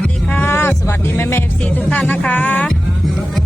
วัสดีค่ะ สวัสดีแม่แม่เอฟซีทุกท่านนะคะ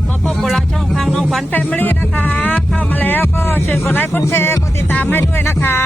มาพบกับเราช่องทางน้องขวัญแฟมิลี่นะคะ เข้ามาแล้วก็เชิญกดไลค์กดแชร์กดติดตามให้ด้วยนะคะ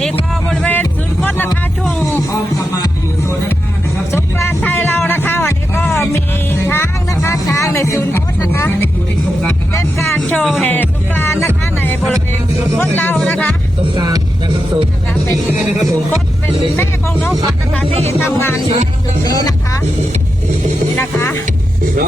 นี่ก็บริเวณศูนย์คดนะคะช่วง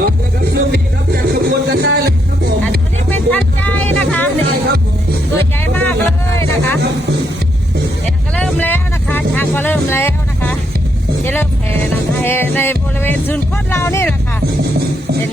นะครับช่วงนี้ครับจัดขบวนกันได้เลยครับผมอันนี้เป็นทันใจนะคะนี่ตัวใหญ่มากเลยนะคะเนี่ยก็เริ่มแล้วนะคะช้างก็เริ่มแล้วนะคะจะเริ่มแห่นะคะแห่ในบริเวณศูนย์คดเรานี่แหละค่ะเป็น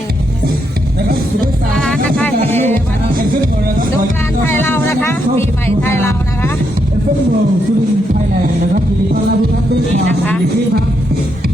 นะครับสุดสงกรานต์นะคะแห่วันเป็นขึ้นบนนะครับสงกรานต์ไทยเรานะคะปีใหม่ไทยเรานะคะเป็นขึ้นบนสุรินทร์ไทยแลนด์นะครับยินดีต้อนรับทุกท่านด้วยความยินดีครับ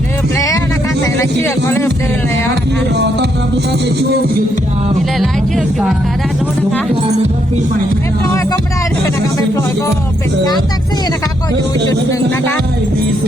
เริ่มแล้วนะคะ แต่ละเชือกก็เริ่มเดินแล้วนะคะรอต้อนรับทุกท่านในช่วงหยุดยาวมีหลายๆเชือกอยู่นะคะด้านโน้นสงนะกคะรานต์นะครับปีใหม่แม่พลอยก็ไม่ได้ด้วยนะคะแม่พลอยก็เป็นช้างแท็กซี่นะคะ ก็อยู่จุดหนึ่งนะคะ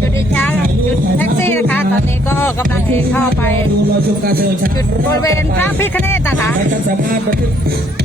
จุดที่ช้างจุดแท็กซี่นะคะ ตอนนี้ก็กำลังเข้าไปดูเราชมการเดินช้างจุดบริเวณพระพิฆเนศนะคะท่านสามารถบันทึก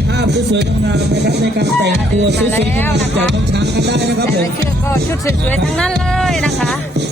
ภาพสวยๆงามๆนะครับในการแต่งตัวสวยๆงามๆจากน้องช้างกันได้นะครับแต่ผมละเชือกก็ชุดสวยๆทั้งนั้นเลยนะคะขึ้น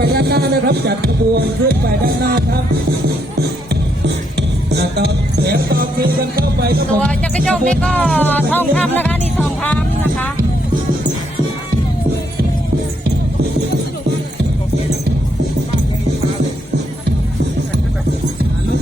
ไปด้านหน้านะครับ จัดขบวนขึ้นไปด้านหน้าครับอ่าต่อแถวต่อคิวกันเข้าไปครับผตัวมจักรยานนี่ก็ทองคำนะคะนี่ทองคำนะคะ นะ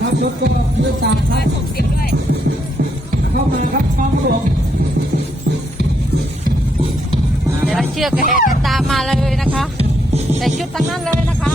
ครับยกตัวเลือกตาครับเข้ามาครับเข้ามาผมแต่ละเชือกก็แห่กันตามมาเลยนะคะ แต่ชุดทั้งนั้นเลยนะคะ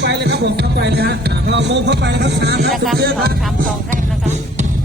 ไปเลยครับผมเข้าไปนะฮะอ่าเข้าโมงเข้าไปนะครับช้างนี่ครับนะสุคะดยอดทคอรับงคำทองแท่งนะคะ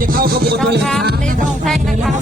จะเข้าขบวนทไปองเลยครับ คำนี่ทองแท่งนะคะ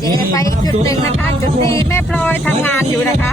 เดี๋ยวไปอีกจุดหนึ่งนะคะ จุดที่แม่พลอยทำงานอยู่นะคะ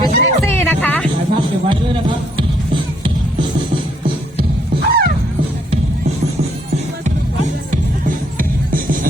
จุดแท็กซี่นะคะ ถ่ายภาพเก็บไว้ด้วยนะครับ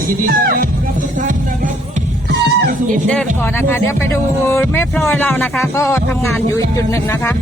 ยินดีต้อนรับทุกท่านนะครับ เข้าสู่ยิบเดินก่อนนะคะ เดี๋ยวไปดูแม่พลอยเรานะคะ ก็ทำงานอยู่อีกจุดหนึ่งนะคะ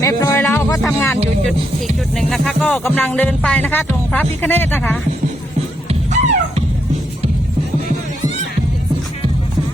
แม่พลอยเราก็ทำงานอยู่จุดอีกจุดหนึ่งนะคะ ก็กำลังเดินไปนะคะ ตรงพระพิฆเนศนะคะ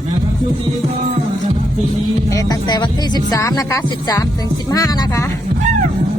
นะครับช่วงนี้ก็นะครับปีนี้เอ่อตั้งแต่วันที่ 13 นะคะ 13 ถึง 15 นะคะ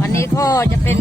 วันนี้ก็จะเป็น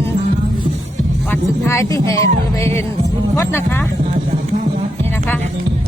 วันสุดท้ายที่แห่บริเวณสุนคตนะคะนี่นะคะ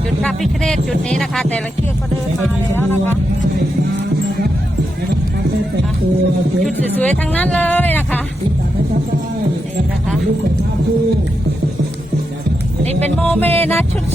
จุดพระพิฆเนศจุดนี้นะคะ แต่ละเชือกก็เดินมาแล้วนะคะจุดสวยๆทั้งนั้นเลยนะคะนี่นะคะนี่เป็นโมเมนะชุด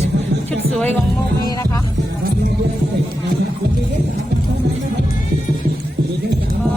ชุดสวยของโมเมนะคะก็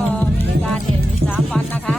มีการเห็นอยู่สามวันนะคะ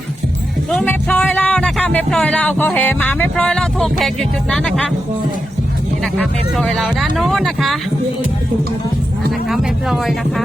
รุ่นแม่พลอยเรานะคะแม่พลอยเราเขาแห่มาแม่พลอยเราถูกแขกอยู่จุดนั้นนะคะ นี่นะคะแม่พลอยเราด้านโน้นนะคะนะคะแม่พลอยนะคะ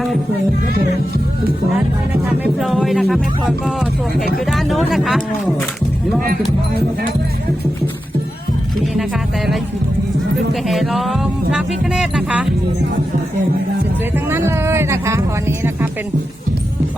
ด้านโน้นนะคะแม่พลอยนะคะแม่พลอยก็ถูกแขกอยู่ด้านโน้นนะคะนี่นะคะแต่ละจุดกระแห่ล้อมพระพิฆเนศนะคะสวยๆทั้งนั้นเลยนะคะวันนี้นะคะเป็น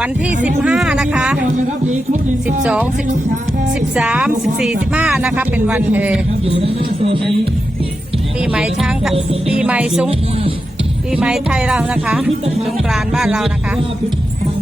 วันที่ 15 นะคะ 12 10 13 14 15 นะคะ เป็นวันเอ ออยู่ด้านหน้าตัวนี้ปีใหม่ช้างปีใหม่สงปีใหม่ไทยเรานะคะสงกรานต์บ้านเรานะคะ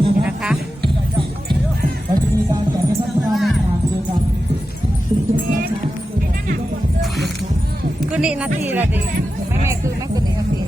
นี่นะคะเราจะมีการจัดนิทรรศการต่างๆเกี่ยวกับกุนี่นาทีละดีแม่แม่คือแม่กุนี่นาที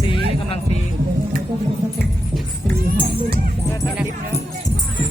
สีกำลังสี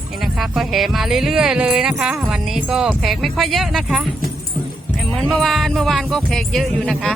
นี่นะคะก็แห่มาเรื่อยๆเลยนะคะ วันนี้ก็แขกไม่ค่อยเยอะนะคะไม่ เหมือนเมื่อวานเมื่อวานก็แขกเยอะอยู่นะคะ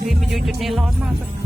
ที่ไปอยู่จุดนี้ร้อนมากเลย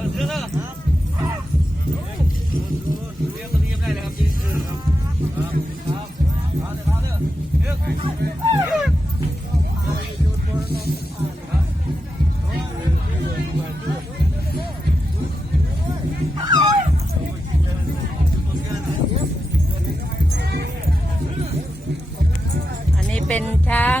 อันนี้เป็นช้าง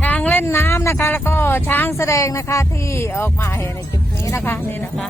ช้างเล่นน้ำนะคะ แล้วก็ช้างแสดงนะคะที่ออกมาเห็นในจุดนี้นะคะนี่นะคะ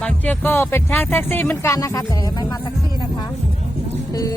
บางเชือกก็เป็นช้างแท็กซี่เหมือนกันนะคะ แต่ไม่มาแท็กซี่นะคะ คือ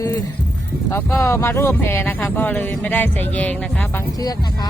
เขาก็มาร่วมแห่นะคะ ก็เลยไม่ได้ใส่แยงนะคะ บางเชือกนะคะ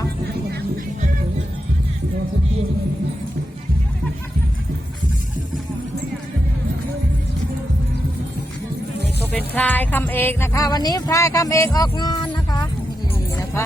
นี่ก็เป็นพลายคำเอกนะคะ วันนี้พลายคำเอกออกงานนะคะนี่นะคะ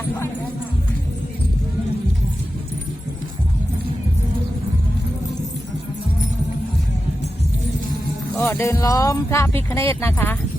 ก็เดินล้อมพระพิคเนตนะคะค่ะ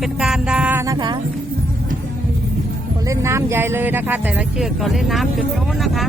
เป็นการดานะคะก็เล่นน้ำใหญ่เลยนะคะ แต่ละเชือกก็เล่นน้ำจุดโน้นนะคะ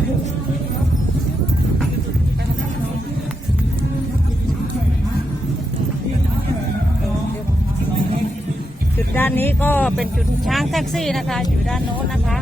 จุดด้านนี้ก็เป็นจุดช้างแท็กซี่นะคะ อยู่ด้านโน้นนะคะ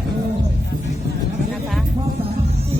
นะคะ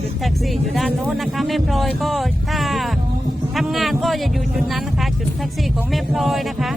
จุดแท็กซี่อยู่ด้านโน้นนะคะแม่พลอยก็ถ้าทำงานก็จะอยู่จุดนั้นนะคะ จุดแท็กซี่ของแม่พลอยนะคะ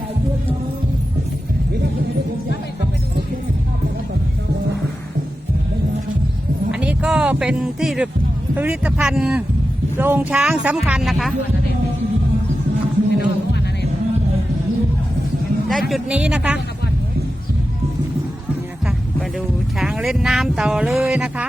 อันนี้ก็เป็นที่พิพิธภัณฑ์โรงช้างสำคัญนะคะ และจุดนี้นะคะนี่นะคะมาดูช้างเล่นน้ำต่อเลยนะคะ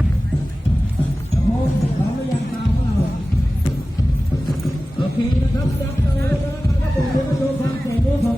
โอเคนะครับจับเลยนะครับผมมาดูความแข็งแรงของ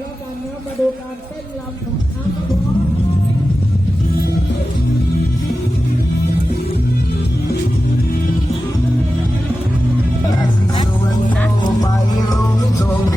แล้วกันนะมาดูการเต้นรำของช้างครับผม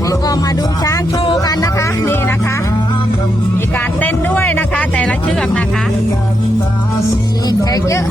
แล้วก็มาดูช้างโชว์กันนะคะ นี่นะคะ มีการเต้นด้วยนะคะ แต่ละเชือกนะคะแขกเยอะ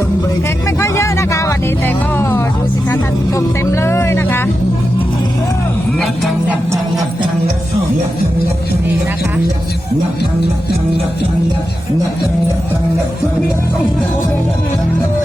แขกไม่ค่อยเยอะนะคะ วันนี้แต่ก็ดูสิคะท่านชมเต็มเลยนะคะ แต่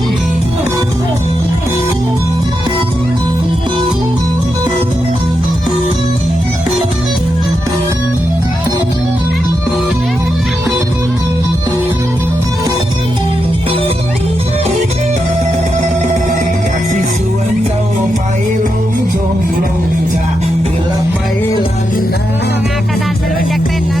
งานกระดานไม่รู้จักเต้นนะ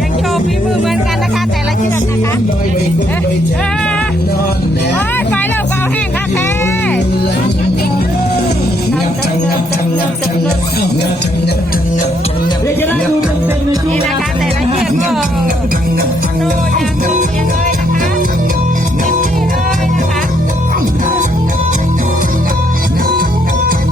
ยังโชว์ฝีมือเหมือนกันนะคะ แต่ละชุดนะคะ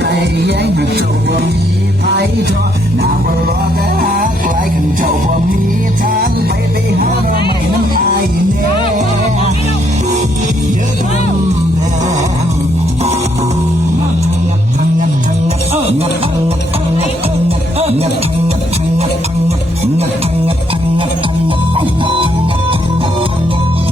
ได้แย้งกับเจ้าบ่มีไผเจาะหน้าบ่รอแต่หากไกลกันเจ้าบ่มีทางไปไปหาเราไม่น้ำอายแน่เยอะทำแดงมาทางงับทงงับทงงับงับทงงับทงงับงับทงงับทงงับทงงับ